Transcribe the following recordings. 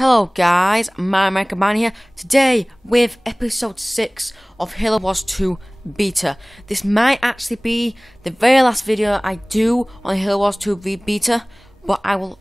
Hello guys, my Micah Man here. Today with episode 6 of Halo Wars 2 Beta. This might actually be the very last video I do on Halo Wars 2 Beta, but I will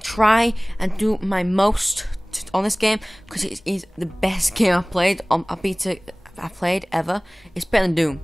try and do my most on this game because it is the best game I've played on a beta I've played ever. It's better than Doom.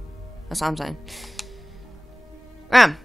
That's what I'm saying. Um,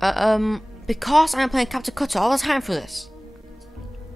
uh, um, because I'm playing Captain Cutter all the time for this,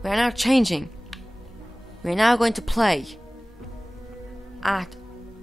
we are now changing. We are now going to play at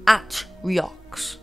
at Riox.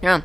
Now,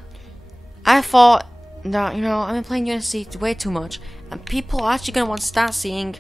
I thought that you know I've been playing UNSC way too much, and people are actually going to want to start seeing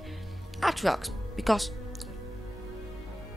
at Atriox because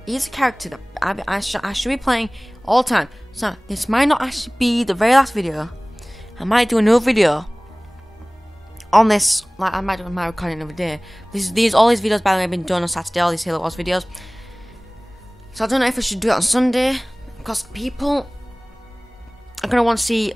he's a character that I, I, sh- I should be playing all the time. So this might not actually be the very last video. I might do another video on this. Like I might do my recording another day. These these all these videos by the way have been done on Saturday. All these Halo Wars videos. So I don't know if I should do it on Sunday because people are gonna want to see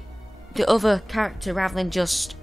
the other character rather than just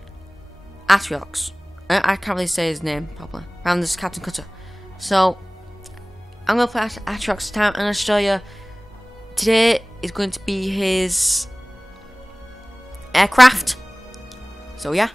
Atriox. I, I can't really say his name properly. Rather than Captain Cutter. So I'm gonna play At- Atriox time and I'll show you. Today is going to be his aircraft. So yeah.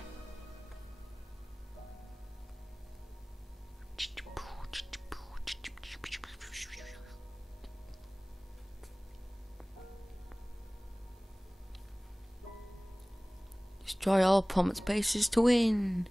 Destroy all plummet spaces to win.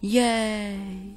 Yay!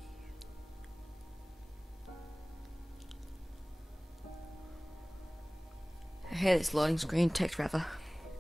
I hate this loading screen, takes forever.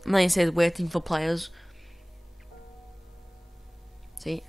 And then it says waiting for players. See?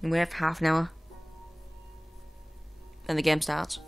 And we have half an hour. Then the game starts.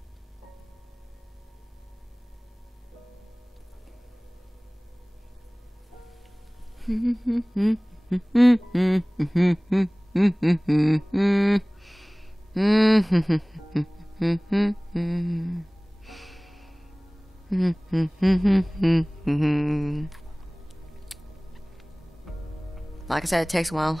Like I said, it takes a while.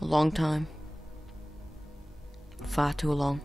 A long time. Far too long.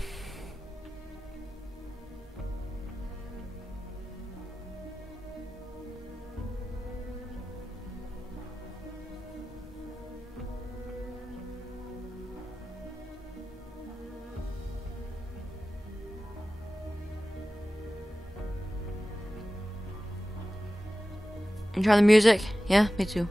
Enjoy the music? Yeah, me too.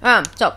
Um, so.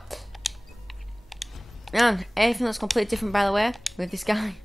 And everything looks completely different, by the way, with this guy.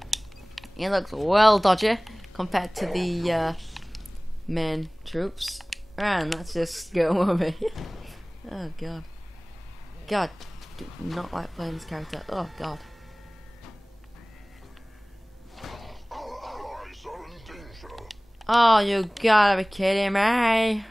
He looks well dodgy compared to the uh, main troops. And let's just go over here. Oh god. God, do not like playing this character. Oh god. Our allies are in danger. Oh, you gotta be kidding me.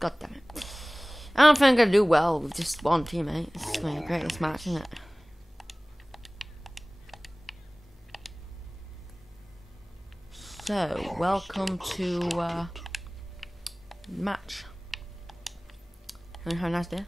God damn it. I don't think I'm gonna do well with just one teammate. It's gonna be a greatest match, isn't it? So, welcome to uh, match. And a nice day.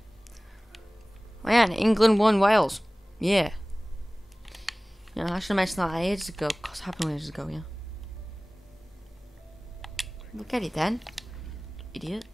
Oh yeah, England won Wales. Yeah. Yeah, I should have mentioned that ages ago, because it happened ages ago, yeah. Look at it then. Idiot.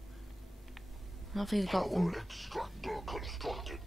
I don't think he's got extractor constructed.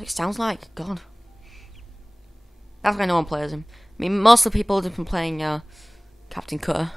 It sounds like God. That's why no one plays him. I mean, most of the people have been playing uh, Captain Cutter.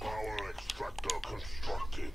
Power extractor constructed.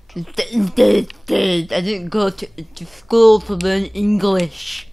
I didn't go to, to school to learn English.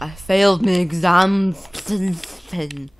I failed my exams since then.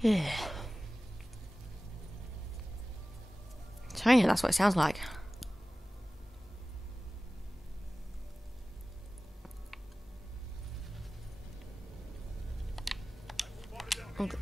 Yeah. You, that's what it sounds like.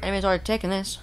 Enemy's already taken this.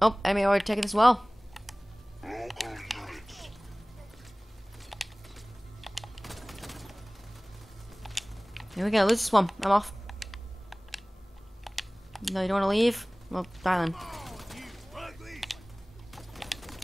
Oh, enemy already taken this as well. Here we go, lose this one. I'm off. No, you don't want to leave? Well, darling.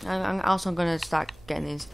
I'm, I'm also gonna start getting these.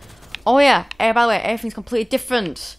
Oh yeah, eh, by the way, everything's completely different.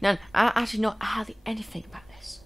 Now, I actually know hardly anything about this.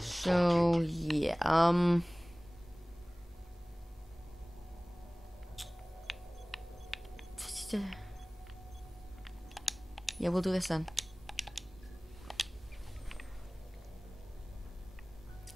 So, yeah, um... Yeah, we'll do this then.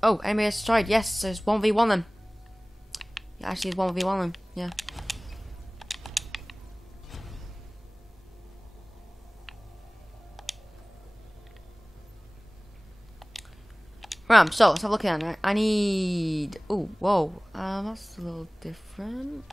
Oh, enemy has destroyed. Yes, there's 1v1 them. Yeah, actually, it's 1v1 them. Yeah. So let's have a look at it. I need. Oh, whoa. Um, that's a little different.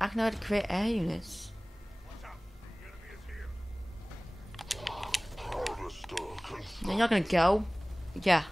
I can already create air units. Then you're not gonna go. Yeah.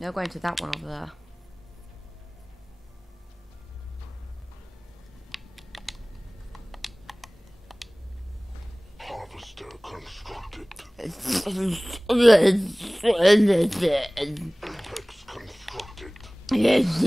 Now going to that one over there. Yes.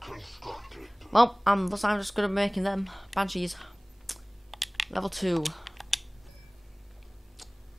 Constructed. Well, um, looks I'm just good at making them banshees. Level two.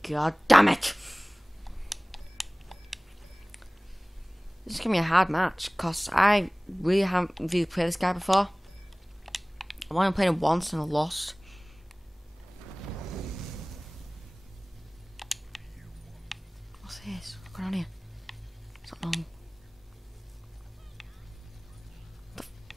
God damn it! This is gonna be a hard match because I really haven't really played this guy before. I've only played him once and I lost. What's this? What's going on here? It's not normal.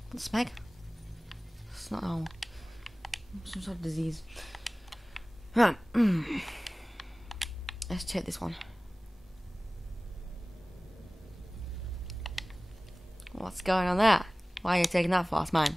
What's Meg? It's not normal. Some sort of disease. Right. Let's check this one. What's going on there? Why are you taking that for? Mine.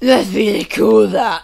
That's really cool, that.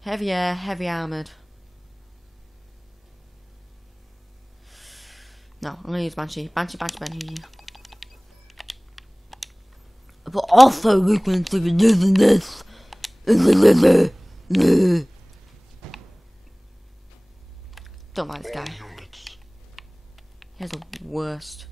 Heavier, heavy armored. No, I'm gonna use Banshee. Banshee, Banshee, Banshee. But also, we can using this. Don't like this guy. He has the worst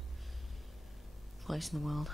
voice in the world.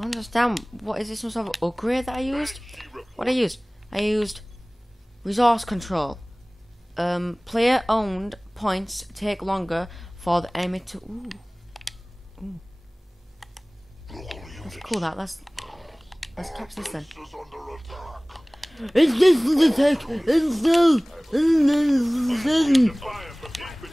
I understand. What is this some sort of upgrade that I used? What I used? I used resource control. Um, player owned points take longer for the enemy to. Ooh, Local units. cool that. Let's let's catch this then. It's just the attack. It's so.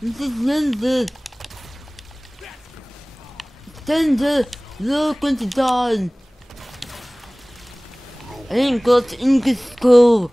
It's just Tender, look what it's done. I didn't go to English school.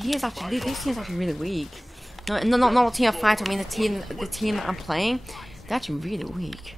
he is actually this team is actually really weak. No, no, no, not the team I fight. I mean the team, the team that I'm playing. They're actually really weak.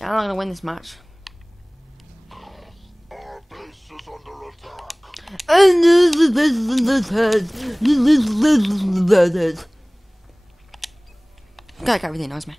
I'm not gonna win this match. God, that really annoys me.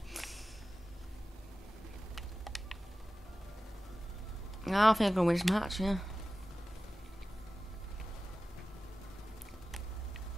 I think I'm gonna win this match, yeah.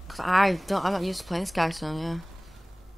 Cause I don't, I'm not used to playing this guy, so yeah.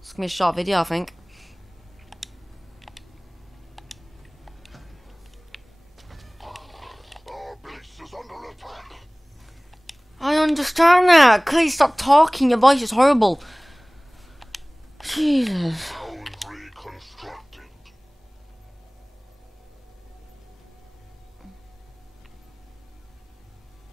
It's gonna be a short video, I think. Roxana, please stop talking. Your voice is horrible. Jesus.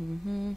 Mm hmm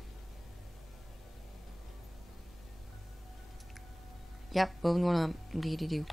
Yep, building one of them. Do do do.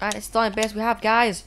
Alright, it's the best we have, guys.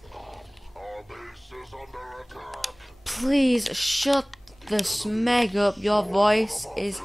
Please shut the smeg up. Your voice is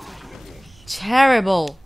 terrible.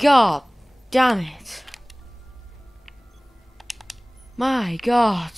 God damn it. My God.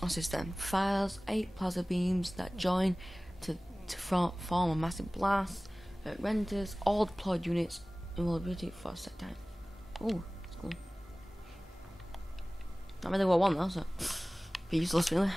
What's this then? Fires eight plasma beams that join to, to form a massive blast. It renders all deployed units invulnerability for a set time. Oh, that's cool. Not really what I want though, so be useless really.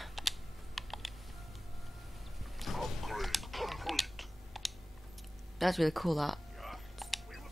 That's really cool. That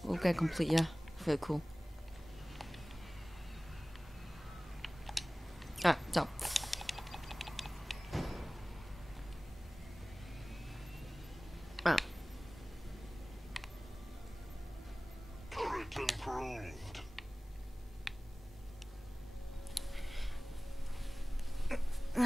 okay, complete. Yeah, really cool. Alright, so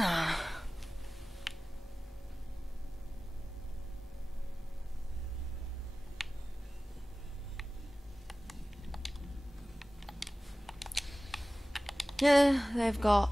Yeah, they've got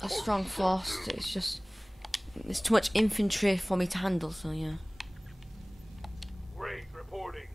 a strong force. It's just there's too much infantry for me to handle. So yeah. Wraith reporting.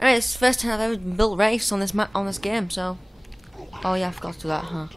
Alright, it's the first time I've ever built wraiths on this ma- on this game. So, oh yeah, I forgot to do that, huh?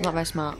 Not very smart.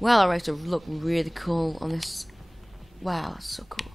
Well, I race would look really cool on this. Wow, that's so cool.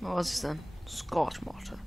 What was this then? Scorch mortar.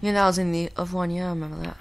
Yeah, that was in the other one. Yeah, I remember that.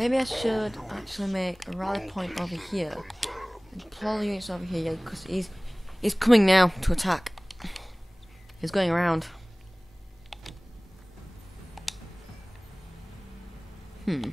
Maybe I should actually make a rally point over here. And deploy the units over here, yeah, because he's he's coming now to attack. He's going around. Hmm.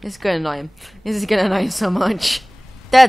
This is gonna annoy him. This is gonna annoy him so much. Do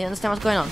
you understand what's going on?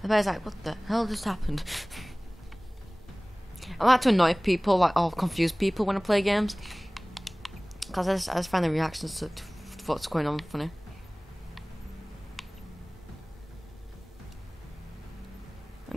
The bear's like, what the hell just happened? I like to annoy people, like, or confuse people when I play games. Because I just, I just find the reactions to, to what's going on funny.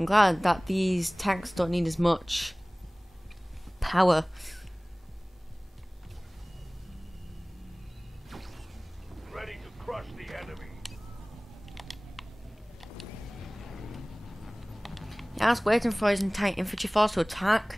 I'm glad that these tanks don't need as much power. Ready to crush the enemy. Yeah, I was waiting for his entire infantry force to attack.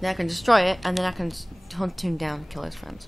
Then I can destroy it, and then I can hunt him down and kill his friends.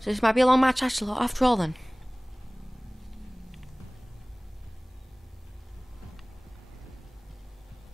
So this might be a long match actually, after all then.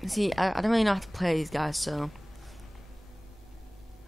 See, I, I don't really know how to play these guys, so...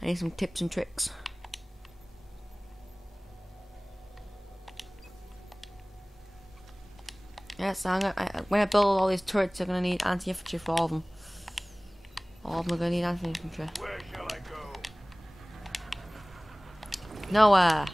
I need some tips and tricks. Yes, I'm gonna, I, when I build all these turrets, I'm gonna need anti-infantry for all of them. Oh, I'm gonna need anti infantry. Where shall I go? Nowhere.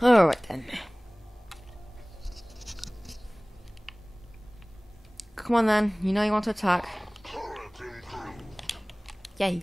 Uh. Alright then. Come on then, you know you want to attack. Yay.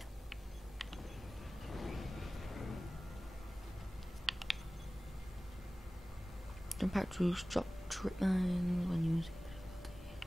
Impact roots drop trip lines when using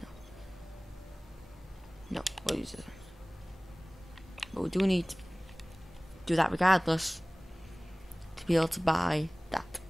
no. No, we'll use this one. But we do need to do that regardless to be able to buy that.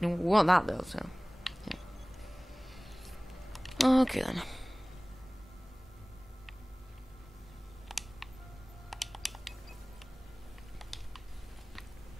We want that though, so. Okay then.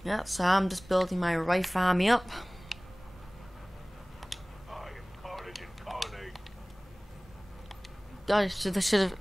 Yeah, so I'm just building my Rife army up. I should, have.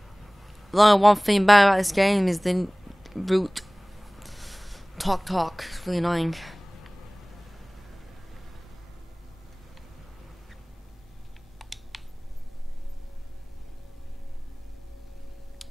Only one thing bad about this game is the root talk talk. It's really annoying.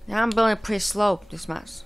Now I'm building pretty slow this match.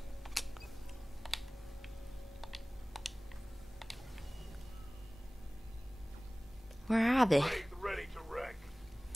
Where are they? Blade ready to wreck.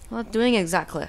What doing exactly?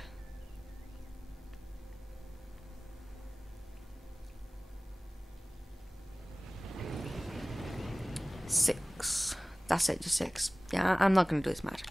Six. That's it, just six. Yeah, I'm not gonna do this match.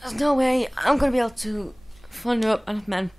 There's no way I'm gonna be able to thunder up enough men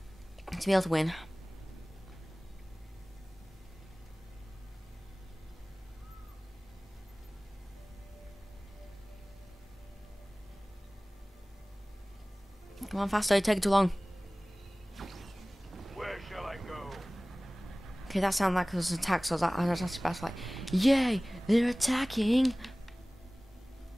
to be able to win. Come on, faster, take too long. Where shall I go? Okay, that sounded like it was an attack, so I was like, I was just about to like, yay, they're attacking.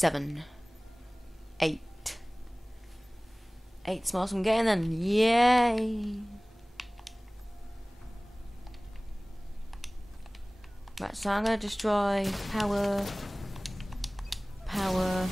Seven. Eight. Eight smalls I'm getting then. Yay. Right, so I'm gonna destroy power. Power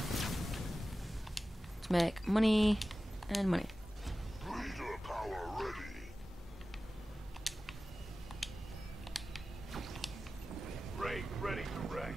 to make money and money. Breeder power ready. Wraith ready to wreck.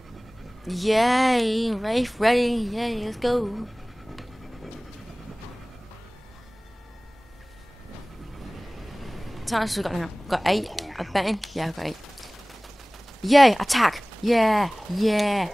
Yay! Wraith ready. Yay, let's go. How we got now? Got eight. I betting. Yeah, I've got eight. Yay! Attack! Yeah! Yeah!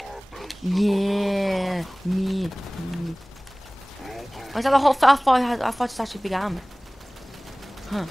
Yeah! Me! me. Oh, is that the whole? I thought I, thought it's actually big army. Huh.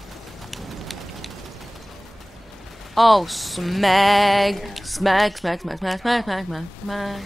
Oh, smag. Smag, smag, smag, smag, smag, smag, smag, smag.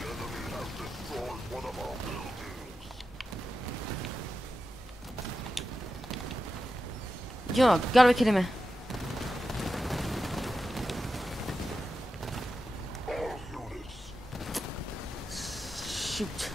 You gotta be kidding me. Shoot.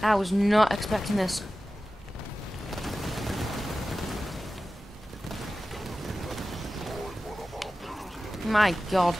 I was not expecting this. My god.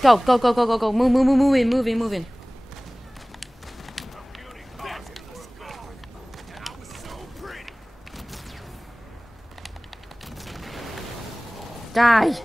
Go, go, go, go, go, go. Move, move, move, move in, move in, move in. Die.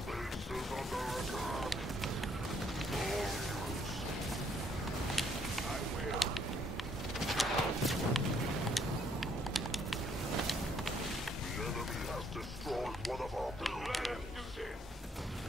One of our.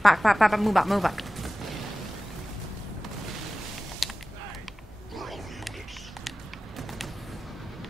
Back, back, back, move back, move back.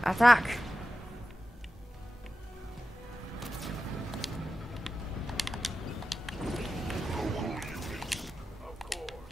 Attack.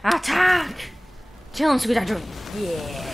Attack! Kill him, Doctor. Yeah. Yeah.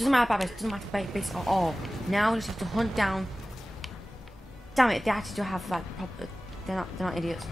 Doesn't matter about this. Doesn't matter about this at all. Now we just have to hunt down. Damn it! They actually do have like proper. Uh, they're not. They're not idiots.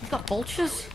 He's got vultures.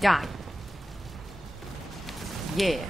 Die. Yeah.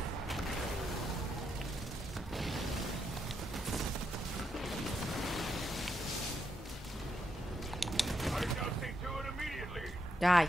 Die.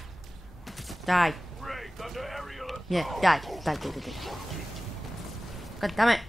Die. Yeah, die. Die, die, die, die. God damn it.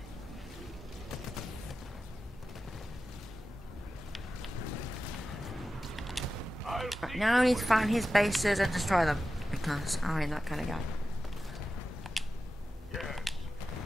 Right, now I need to find his bases and destroy them. Because I am that kind of guy.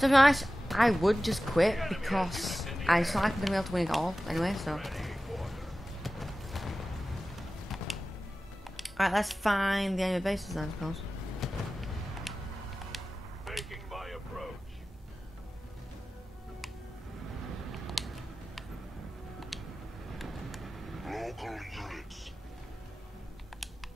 To be honest, I would just quit because I like I'm gonna be able to win it all anyway, so. Alright, let's find the enemy bases then, I suppose.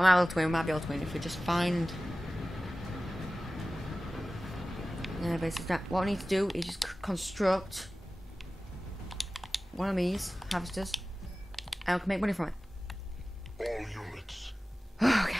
But I might be able to win, we might be able to win if we just find. Yeah, basically, that. what we need to do is just construct one of these harvesters and we can make money from it. All units. Okay.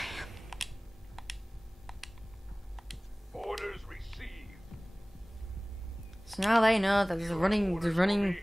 Orders received. So now they know that there's a running, there's running,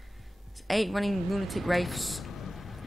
there's eight running lunatic wraiths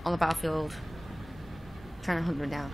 on the battlefield trying to hunt them down.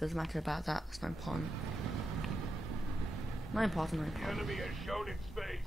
Doesn't matter about that, it's not important. Not important, not The enemy has shown its face.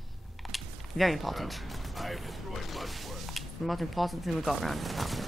Very important. I have destroyed much work. The most important thing we got around this battlefield.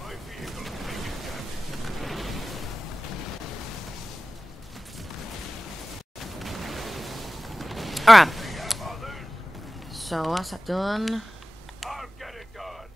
My vehicle is damage. Alright, They have others. so that's that done. I'll get it done.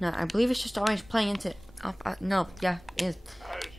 No, I believe it's just orange playing into it. Oh, uh, no, yeah, it is.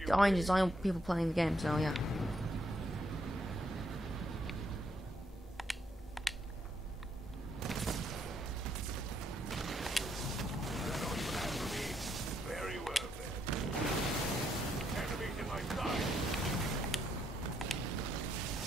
The orange is the only people playing the game, so yeah.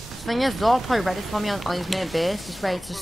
The thing is, they're all probably ready for me on, on his main base, just ready to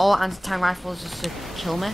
all anti-tank rifles just to kill me.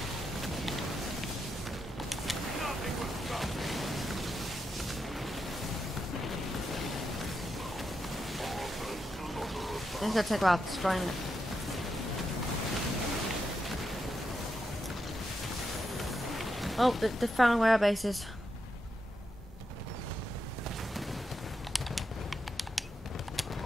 Nothing will stop me. It's gonna take a while destroying it. Oh, they, they found where our base is.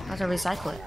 I to recycle it.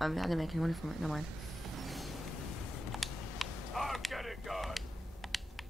I, mean, I didn't make any money from it, no mind. I'll get it done.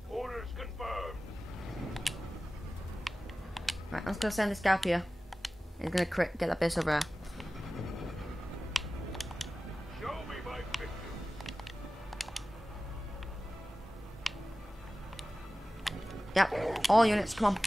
Orders confirmed. Right, let's go send this guy here. He's gonna crit, get that base over there. All units, come on.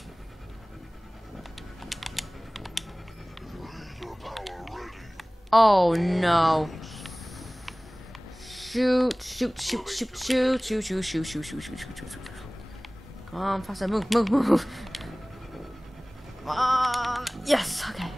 Oh no. Shoot, shoot, shoot, shoot, shoot, shoot, shoot, shoot, shoot, shoot, shoot, shoot, shoot, shoot. Come on, faster, move, move, move. Come on. Yes, okay.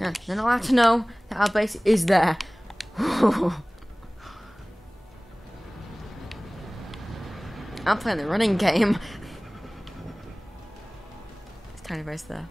Yeah, they're not allowed to know that our base is there. I'm playing the running game. It's tiny base there.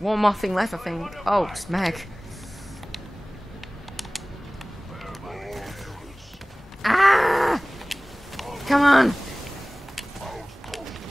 One more thing left, I think. Oh, Meg. Ah! Come on!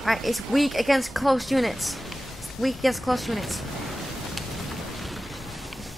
Right, it's weak against close units. It's weak against close units.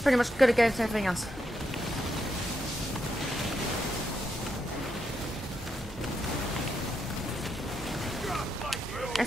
Pretty much good against everything else.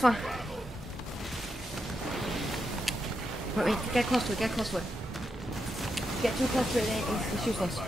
Next one. Wait, wait, get close to it, get close to it. Get too close to it, it's, it's useless.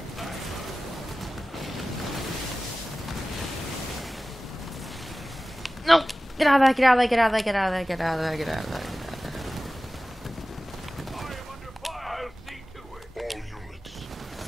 No! Get out of there, get out of there, get out of there, get out of there, get out of there, get out of there.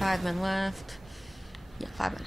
Five men left. Yeah, five men.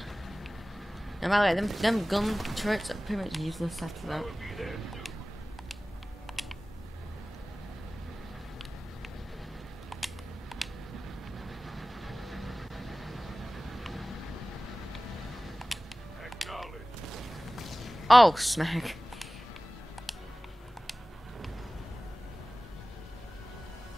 And by the way, them, them gun turrets are pretty much useless after that. Be there soon. Acknowledge. Oh, smack.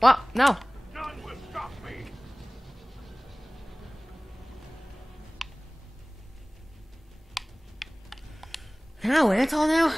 What? No. None will stop me. Can I win it all now?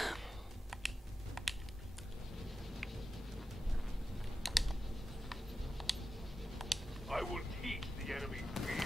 I will teach the enemy fear.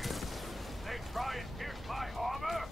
They try and pierce my armor.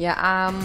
Yeah, um.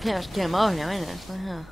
Can't just get him over now, ain't it? So, huh.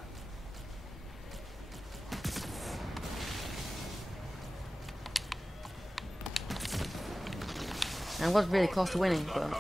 I was really close to winning, but.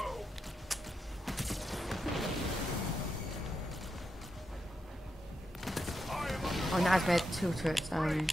Oh, now I've made two turrets. Um,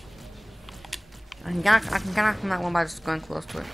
I can I can get out from that one by just going close to it.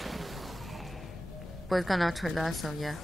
But it's got no turret there, so yeah.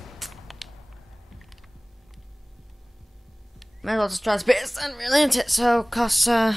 May as well just try space then, really, isn't it? So, cause, uh.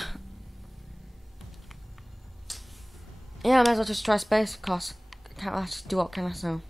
Yeah, I may as well just try space, cause. I can't actually do what can I, so.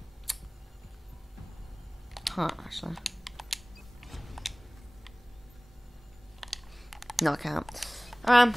Can't actually. No, I can't. Um.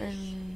Um,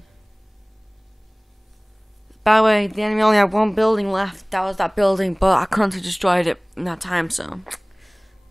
By the way, the enemy only had one building left. That was that building, but I couldn't have destroyed it in that time, so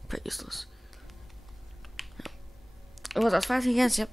pretty useless. It was I was fighting against. Yep.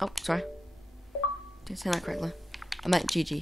Oh, sorry. Didn't say that correctly. I meant GG.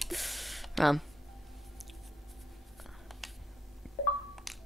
Um.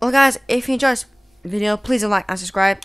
Well, guys, if you enjoyed this video, please like and subscribe.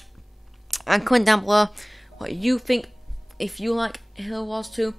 And comment down below what you think if you like Halo Wars 2.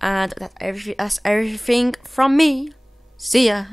And that's that's everything from me. See ya.